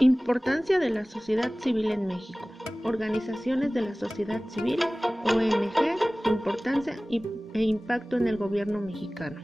Importancia de la sociedad civil en México. Organizaciones de la sociedad civil, ONG, importancia e impacto en el gobierno mexicano.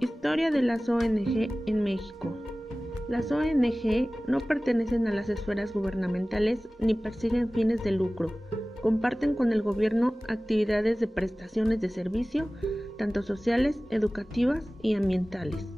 Historia de las ONG en México. Las ONG no pertenecen a las esferas gubernamentales ni persiguen fines de lucro. Comparten con el gobierno actividades de prestaciones de servicio, tanto sociales, educativas y ambientales.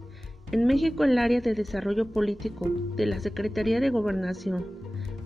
En México el área de desarrollo político de la Secretaría de Gobernación,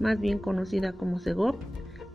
más bien conocida como SEGOP,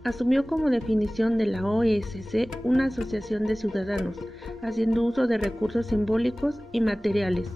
asumió como definición de la OSC una asociación de ciudadanos, haciendo uso de recursos simbólicos y materiales,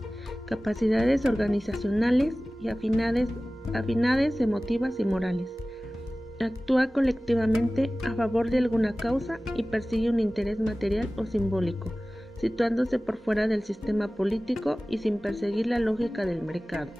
capacidades organizacionales y afinidades, afinidades emotivas y morales. Actúa colectivamente a favor de alguna causa y persigue un interés material o simbólico situándose por fuera del sistema político y sin perseguir la lógica del mercado.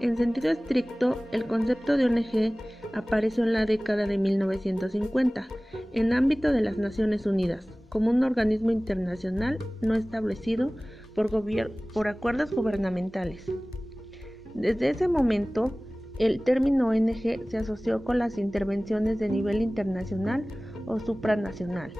En sentido estricto, el concepto de ONG apareció en la década de 1950 en ámbito de las Naciones Unidas como un organismo internacional no establecido por, por acuerdos gubernamentales. Desde ese momento, el término ONG se asoció con las intervenciones de nivel internacional o supranacional.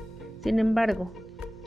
Sin embargo,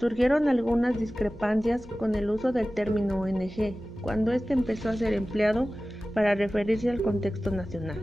Surgieron algunas discrepancias con el uso del término ONG cuando éste empezó a ser empleado para referirse al contexto nacional.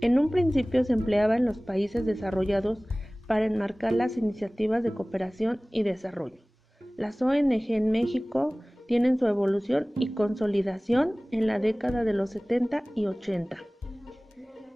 En un principio se empleaba en los países desarrollados para enmarcar las iniciativas de cooperación y desarrollo. Las ONG en México tienen su evolución y consolidación en la década de los 70 y 80.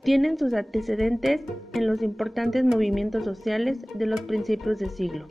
Tienen sus antecedentes en los importantes movimientos sociales de los principios de siglo,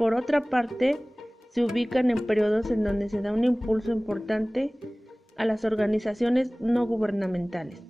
por otra parte, se ubican en periodos en donde se da un impulso importante a las organizaciones no gubernamentales.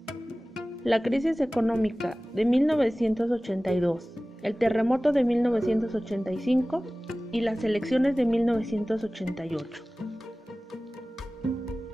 La crisis económica de 1982, el terremoto de 1985 y las elecciones de 1988.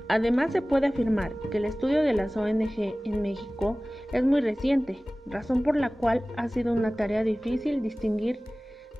Además, se puede afirmar que el estudio de las ONG en México es muy reciente, razón por la cual ha sido una tarea difícil distinguir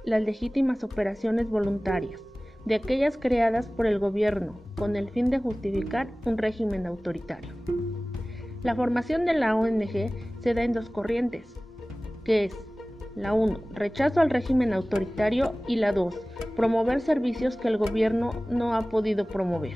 las legítimas operaciones voluntarias, de aquellas creadas por el gobierno con el fin de justificar un régimen autoritario. La formación de la ONG se da en dos corrientes, que es la 1. Rechazo al régimen autoritario y la 2. Promover servicios que el gobierno no ha podido promover.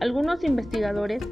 Algunos investigadores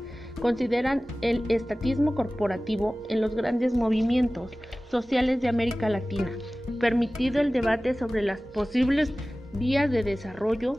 consideran el estatismo corporativo en los grandes movimientos sociales de América Latina, permitido el debate sobre las posibles vías de desarrollo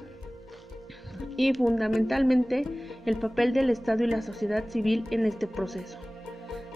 y fundamentalmente el papel del Estado y la sociedad civil en este proceso.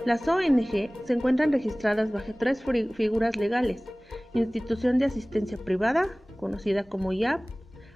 Las ONG se encuentran registradas bajo tres figuras legales, Institución de Asistencia Privada, conocida como IAP,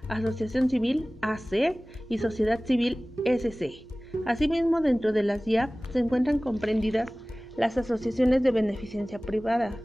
Asociación Civil AC y Sociedad Civil SC. Asimismo, dentro de las IAP se encuentran comprendidas las asociaciones de beneficencia privada,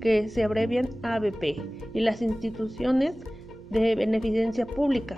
que se abrevian ABP, y las instituciones de beneficencia pública,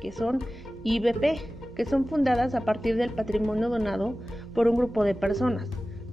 que son IBP, que son fundadas a partir del patrimonio donado por un grupo de personas,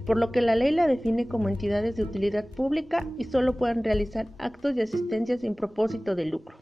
por lo que la ley la define como entidades de utilidad pública y solo pueden realizar actos de asistencia sin propósito de lucro.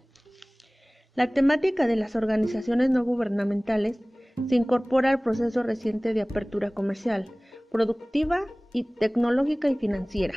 La temática de las organizaciones no gubernamentales se incorpora al proceso reciente de apertura comercial, productiva y tecnológica y financiera,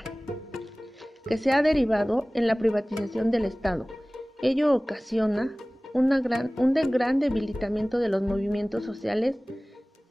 que se ha derivado en la privatización del Estado. Ello ocasiona una gran, un gran debilitamiento de los movimientos sociales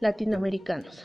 latinoamericanos.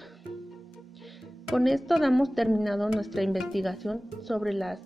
Con esto damos terminado nuestra investigación sobre las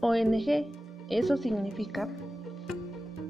ONG. Eso significa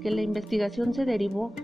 que la investigación se derivó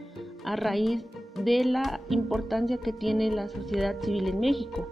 a raíz de la importancia que tiene la sociedad civil en México,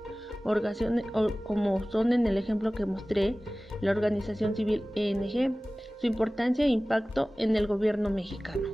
como son en el ejemplo que mostré, la organización civil ENG, su importancia e impacto en el gobierno mexicano.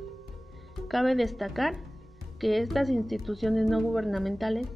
Cabe destacar que estas instituciones no gubernamentales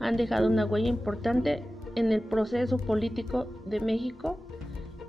han dejado una huella importante en el proceso político de México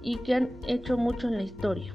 y que han hecho mucho en la historia.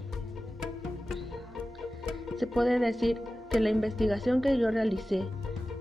Se puede decir que la investigación que yo realicé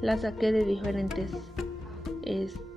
la saqué de diferentes este,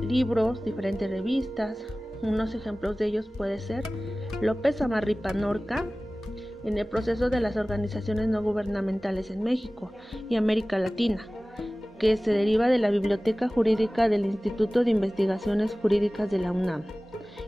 libros, diferentes revistas. Unos ejemplos de ellos puede ser López Amarripa Norca en el proceso de las organizaciones no gubernamentales en México y América Latina. que se deriva de la Biblioteca Jurídica del Instituto de Investigaciones Jurídicas de la UNAM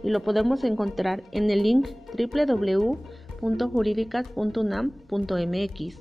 y lo podemos encontrar en el link www.juridicas.unam.mx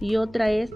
y otra es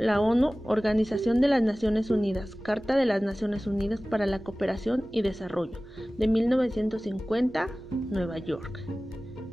la ONU, Organización de las Naciones Unidas, Carta de las Naciones Unidas para la Cooperación y Desarrollo, de 1950, Nueva York.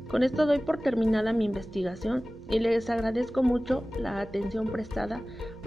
Con esto doy por terminada mi investigación y les agradezco mucho la atención prestada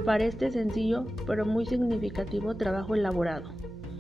para este sencillo pero muy significativo trabajo elaborado.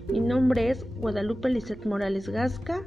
Mi nombre es Guadalupe Lizeth Morales Gasca,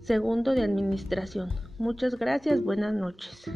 segundo de Administración. Muchas gracias, buenas noches.